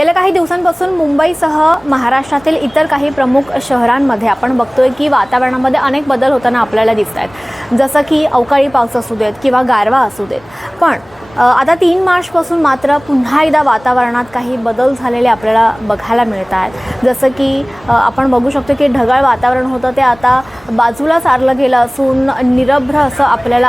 गेल्या काही दिवसांपासून मुंबईसह महाराष्ट्रातील इतर काही प्रमुख शहरांमध्ये आपण बघतोय की वातावरणामध्ये अनेक बदल होताना आपल्याला दिसत आहेत जसं की अवकाळी पाऊस असू देत किंवा गारवा असू देत. पण आता तीन मार्चपासून मात्र पुन्हा एकदा वातावरणात काही बदल झालेले आपल्याला बघायला मिळत आहेत जसं की आपण बघू शकतो की ढगाळ वातावरण होतं ते आता बाजूला सारलं गेलं असून निरभ्र असं आपल्याला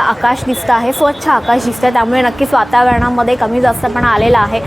आकाश दिसतं आहे स्वच्छ आकाश दिसतं आहे त्यामुळे नक्कीच वातावरणामध्ये कमी जास्तपणा आलेला आहे.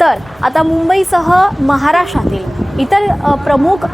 तर आता मुंबईसह महाराष्ट्रातील इतर प्रमुख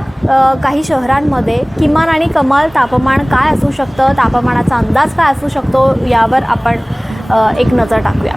काही शहरांमध्ये किमान आणि कमाल तापमान काय असू शकतं? तापमानाचा अंदाज काय असू शकतो? यावर आपण एक नजर टाकूया.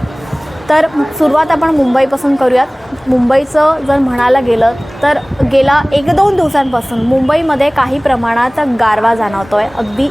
तर सुरुवात आपण मुंबईपासून करूयात. मुंबईचं जर म्हणायला गेलं तर गेला एक दोन दिवसांपासून मुंबईमध्ये काही प्रमाणात गारवा जाणवतो आहे अगदी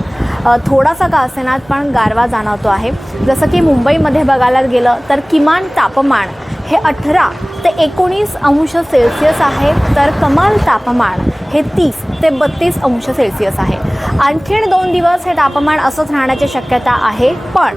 थोडासा का असेनात पण गारवा जाणवतो आहे. जसं की मुंबईमध्ये बघायला गेलं तर किमान तापमान हे अठरा ते एकोणीस अंश सेल्सिअस आहे. तर कमाल तापमान हे तीस ते बत्तीस अंश सेल्सिअस आहे. आणखीन दोन दिवस हे तापमान असंच राहण्याची शक्यता आहे. पण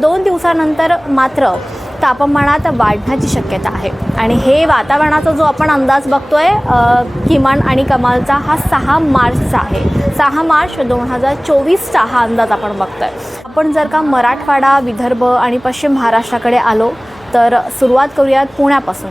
दोन दिवसानंतर मात्र तापमानात वाढण्याची शक्यता आहे. आणि हे वातावरणाचा जो आपण अंदाज बघतो आहे किमान आणि कमालचा हा सहा मार्चचा आहे. सहा मार्च दोन हजार चोवीसचा हा अंदाज आपण बघतो आहे आपण जर का मराठवाडा विदर्भ आणि पश्चिम महाराष्ट्राकडे आलो तर सुरुवात करूयात पुण्यापासून.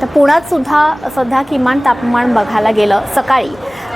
तर पुण्यात सुद्धा सध्या किमान तापमान बघायला गेलं सकाळी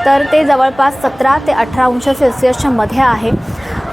तर ते जवळपास सतरा ते अठरा अंश सेल्सिअसच्या मध्ये आहे.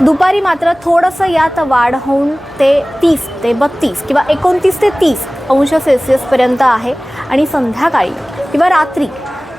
दुपारी मात्र थोडंसं यात वाढ होऊन ते तीस ते बत्तीस किंवा एकोणतीस ते तीस अंश सेल्सिअसपर्यंत आहे. आणि संध्याकाळी किंवा रात्री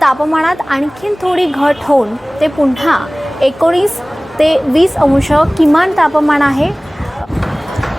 तापमानात आणखीन थोडी घट होऊन ते पुन्हा एकोणीस ते वीस अंश किमान तापमान आहे.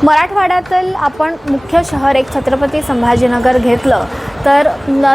मराठवाड्यातील आपण मुख्य शहर एक छत्रपती संभाजीनगर घेतलं. तर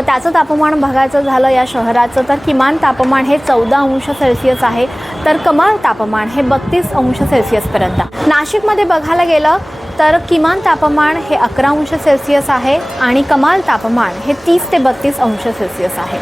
त्याचं तापमान बघायचं झालं या शहराचं तर किमान तापमान हे चौदा अंश सेल्सिअस आहे. तर कमाल तापमान हे बत्तीस अंश सेल्सिअसपर्यंत. नाशिकमध्ये बघायला गेलं तर किमान तापमान हे अकरा अंश सेल्सिअस आहे आणि कमाल तापमान हे तीस ते बत्तीस अंश सेल्सिअस आहे.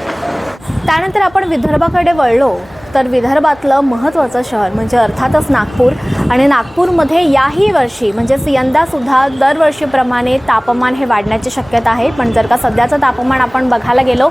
त्यानंतर आपण विदर्भाकडे वळलो. तर विदर्भातलं महत्त्वाचं शहर म्हणजे अर्थातच नागपूर. आणि नागपूरमध्ये याही वर्षी म्हणजेच यंदासुद्धा दरवर्षीप्रमाणे तापमान हे वाढण्याची शक्यता आहे. पण जर का सध्याचं तापमान आपण बघायला गेलो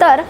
तर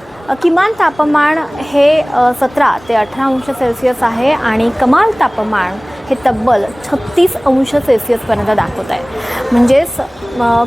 किमान तापमान हे सतरा ते अठरा अंश सेल्सिअस आहे आणि कमाल तापमान हे तब्बल छत्तीस अंश सेल्सिअसपर्यंत दाखवत आहे. म्हणजेच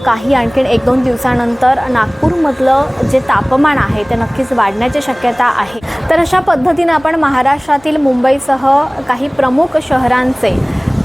काही आणखीन एक दोन दिवसानंतर नागपूरमधलं जे तापमान आहे ते नक्कीच वाढण्याची शक्यता आहे. तर अशा पद्धतीनं आपण महाराष्ट्रातील मुंबईसह काही प्रमुख शहरांचे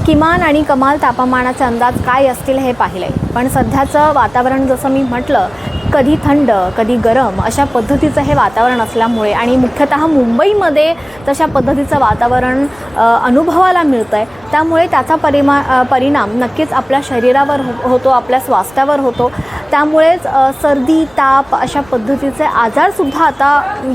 किमान आणि कमाल तापमानाचे अंदाज काय असतील हे पाहिले पण सध्याचं वातावरण जसं मी म्हटलं कधी थंड कधी गरम अशा पद्धतीचं हे वातावरण असल्यामुळे आणि मुख्यतः मुंबईमध्ये तशा पद्धतीचं वातावरण अनुभवाला मिळतं आहे त्यामुळे त्याचा परिमा परिणाम नक्कीच आपल्या शरीरावर हो होतो आपल्या स्वास्थ्यावर होतो. त्यामुळेच सर्दी ताप अशा पद्धतीचे आजारसुद्धा आता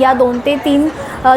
या दोन ते तीन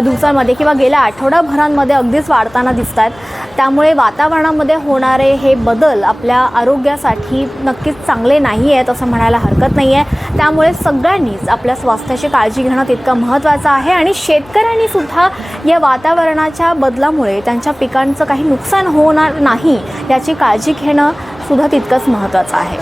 दिवसांमध्ये किंवा गेल्या आठवडाभरांमध्ये अगदीच वाढताना दिसत आहेत त्यामुळे वातावरणामध्ये होणारे हे बदल आपल्या आरोग्यासाठी नक्कीच चांगले नाही आहेत असं म्हणायला हरकत नाही आहे त्यामुळे सगळ्यांनीच आपल्या स्वास्थ्याची काळजी घेणं तितकं महत्त्वाचं आहे आणि शेतकऱ्यांनीसुद्धा या वातावरणाच्या बदलामुळे त्यांच्या पिकांचं काही नुकसान होणार नाही याची काळजी घेणं सुद्धा तितकंच महत्त्वाचं आहे.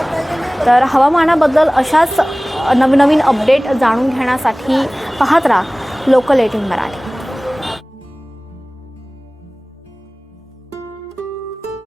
तर हवामानाबद्दल अशाच नवनवीन अपडेट जाणून घेण्यासाठी पाहत राहा लोकल एटीन मराठी.